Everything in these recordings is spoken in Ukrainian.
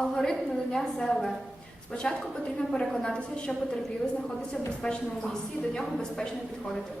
Алгоритм надання ЗЛР. Спочатку потрібно переконатися, що потерпілий знаходиться в безпечному місці і до нього безпечно підходити.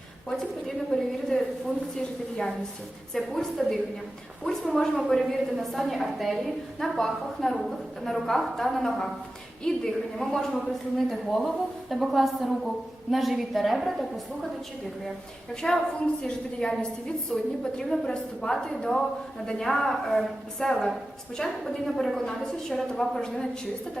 Потім потрібно перевірити функції життєдіяльності. Це пульс та дихання. Пульс ми можемо перевірити на стані артерії, на пахвах, на руках, на руках та на ногах. І дихання. Ми можемо прислонити голову та покласти руку на живіт та ребра та послухати, чи дихає. Якщо функції життєдіяльності відсутні, потрібно приступати до надання е, СЛР. Спочатку потрібно переконатися, що ротова порожнина чиста та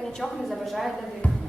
нічого не заважає для дихання.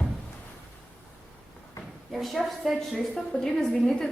Якщо все чисто, потрібно звільнити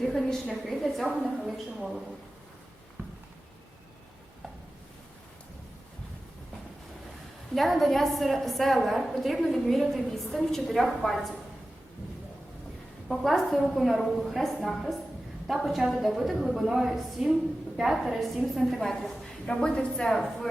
дихальні шляхи, для цього нахиливши голову. Для надання СЛР потрібно відміряти відстань в чотирьох пальців. Покласти руку на руку хрест-нахрест та почати давити глибиною 5-7 см. Робити це в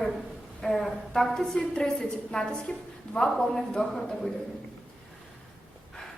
е, тактиці 30 натисків, 2 повних вдоха та видохи.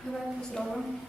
Давайте зробимо.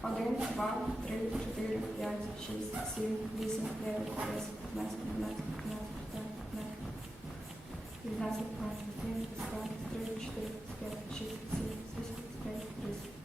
Один. Два, три, чотири, п'ять, шість, сім, вісім, дев'ять, десять, п'ятнадцять, п'ятнадцять, п'ятнадцять, п'ятнадцять, п'ятнадцять, два, три, чотири, п'ять, шість, сім, вісім, дев'ять, тридцять.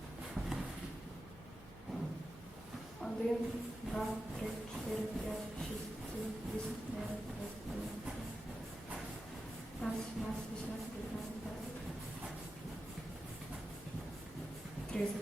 Один, два, три, чотири, п'ять, шість, сім, вісім, дев'ять, десять, п'ятнадцять, сімнадцять, вісімнадцять, дев'ятнадцять, двадцять. 30.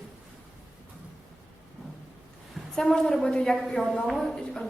Це можна робити як і одному,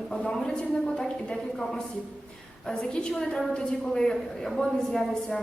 одному рятівнику, так і декільком осіб. Е, Закінчувати треба тоді, коли або не з'являться,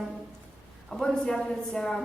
або не з'являться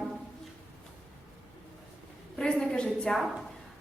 признаки життя,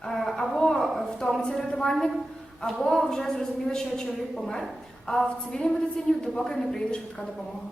е, або втомиться рятувальник, або вже зрозуміло, що чоловік помер, а в цивільній медицині допоки не приїде швидка допомога.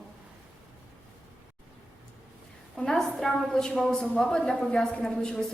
У нас травма плечового суглоба для пов'язки на плечовий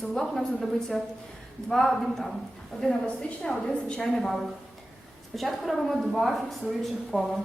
суглоб нам знадобиться два бінта. Один еластичний, а один звичайний валик. Спочатку робимо два фіксуючих кола.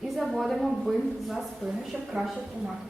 І заводимо бинт за спину, щоб краще тримати.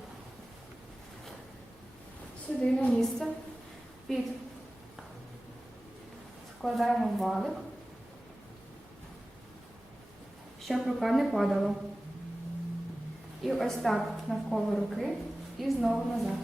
Сюди на місце. Під складаємо валик, щоб рука не падала. І ось так навколо руки і знову назад.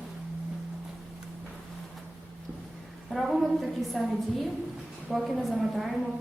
Робимо такі самі дії, поки не замотаємо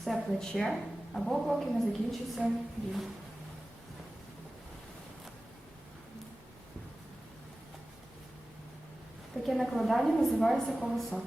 все плече або поки не закінчиться біль. Таке накладання називається колосок.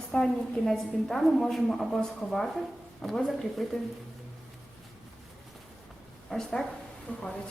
Останній кінець бінта ми можемо або сховати, або закріпити. Ось так виходить.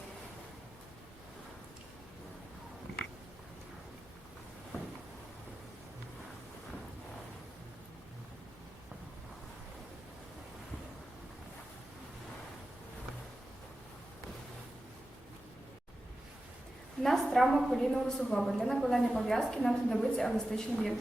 У нас травма колінного суглоба. Для накладання пов'язки нам знадобиться еластичний бінт.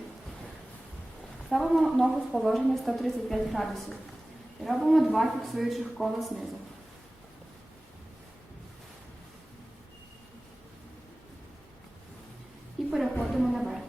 Ставимо ногу в положення 135 градусів і робимо два фіксуючих кола знизу. І переходимо наверх.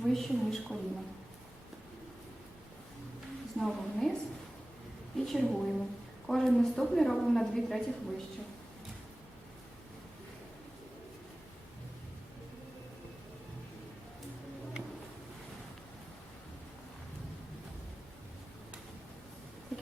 Вище, ніж коліно. Знову вниз і чергуємо. Кожен наступний робимо на 2 третіх вище.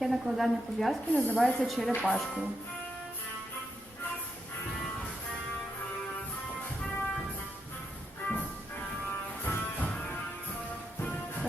Таке накладання пов'язки називається черепашкою.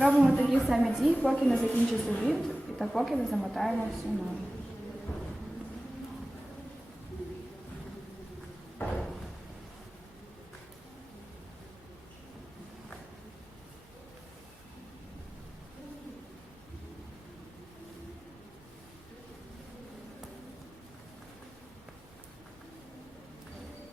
Робимо такі самі дії, поки не закінчиться віт і та поки не замотаємо всю ногу.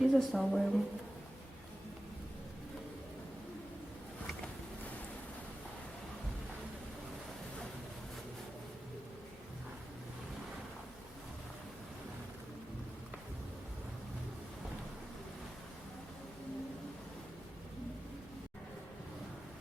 і засалуємо.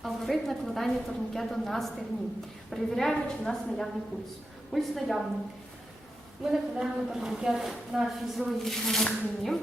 Алгоритм накладання турнікету на стегні. Перевіряємо, чи в нас наявний пульс. Пульс наявний. Ми накладаємо турнікет на фізіологічному рівні.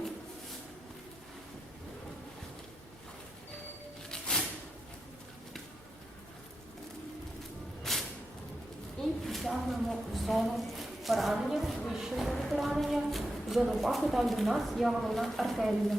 Паху, там, де нас є головна артерія.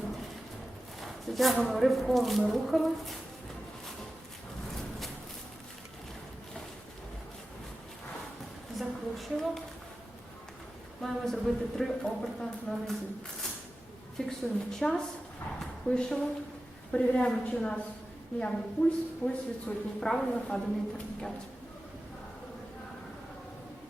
Затягуємо ривковими рухами. Закручуємо. Маємо зробити три оберта на низі. Фіксуємо час, пишемо, перевіряємо, чи у нас наявний пульс, пульс відсутній, правильно накладений турнікет.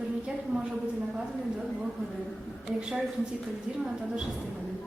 Турнікет може бути накладений до 2 годин. А якщо в кінці відірвана, то до 6 годин.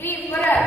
Рів, вперед!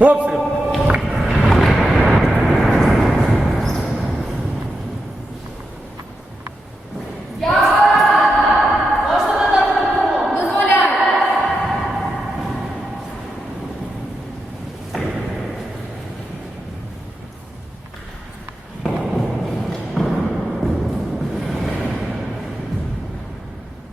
Обстріл!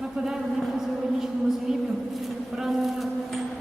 Накладаємо на фізіологічному згибі. Поранення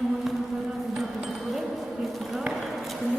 можна накладати до 5 як казав, тому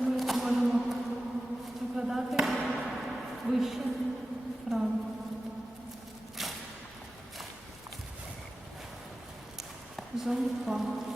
ми можемо накладати вище рану. Зону пам'яті.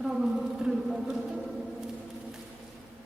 Робимо три оберти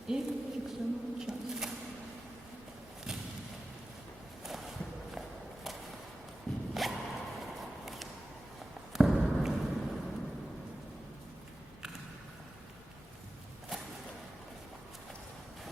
і фіксуємо час.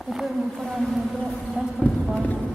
Готуємо поранення до транспортування.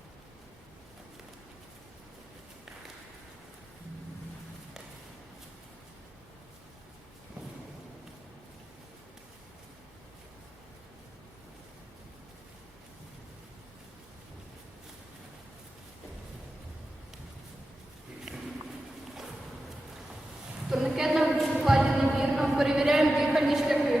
Турникет нам вкладений вірно. Перевіряємо дихальні шляхи.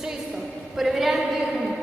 Чисто. Перевіряємо дихання.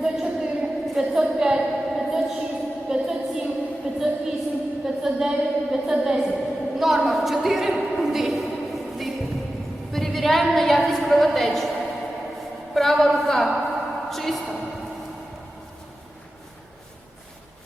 504, 505, 506, 507, 508, 509, 510. Норма. 4. Дих. Дих. Перевіряємо наявність кровотечі. Права рука. Чисто.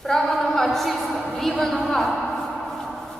Права нога чисто, ліва нога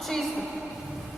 чисто.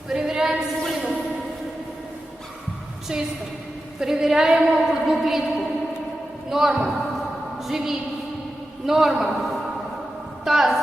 Перевіряємо спину. Чисто. Перевіряємо грудну клітку. Норма. Живіт. Норма. Таз.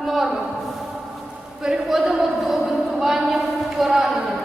Норма. Переходимо до бинтування поранення.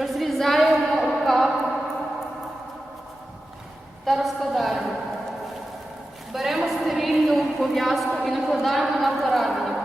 Розрізаємо рукав та розкладаємо. Беремо стерильну пов'язку і накладаємо на поранення.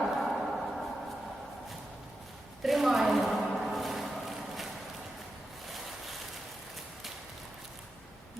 Тримаємо.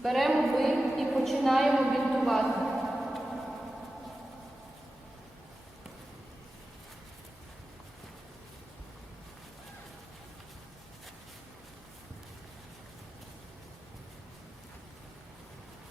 Беремо бинт і починаємо бінтувати.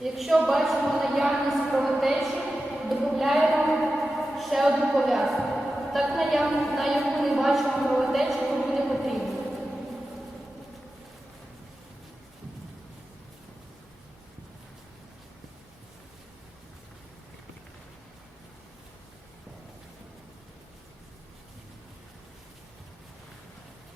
Якщо бачимо наявність кровотечі, додаємо ще одну пов'язку. Так наям- на яку не бачимо кровотечі, тому не потрібно.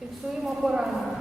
Фіксуємо поранення.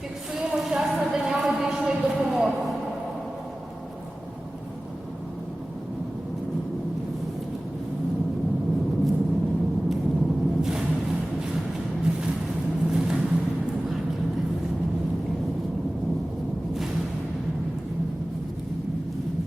Фіксуємо час надання медичної допомоги.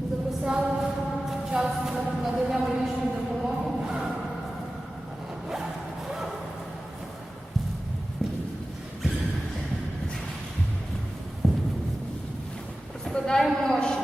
Записали час надання медичної допомоги. Розкладаємо ноші.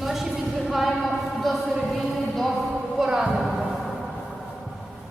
Ноші підвигаємо до середини до пораненого.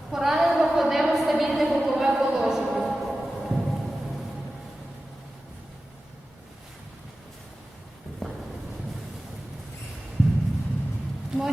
Пораненого кладемо в стабільне бокове положення.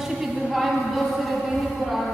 Ноші підбігаємо до середини пораненого.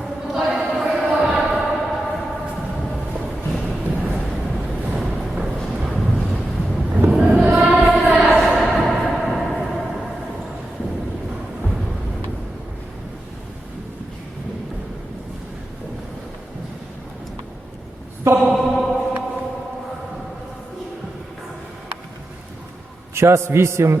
Час 8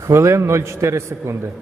хвилин 04 секунди.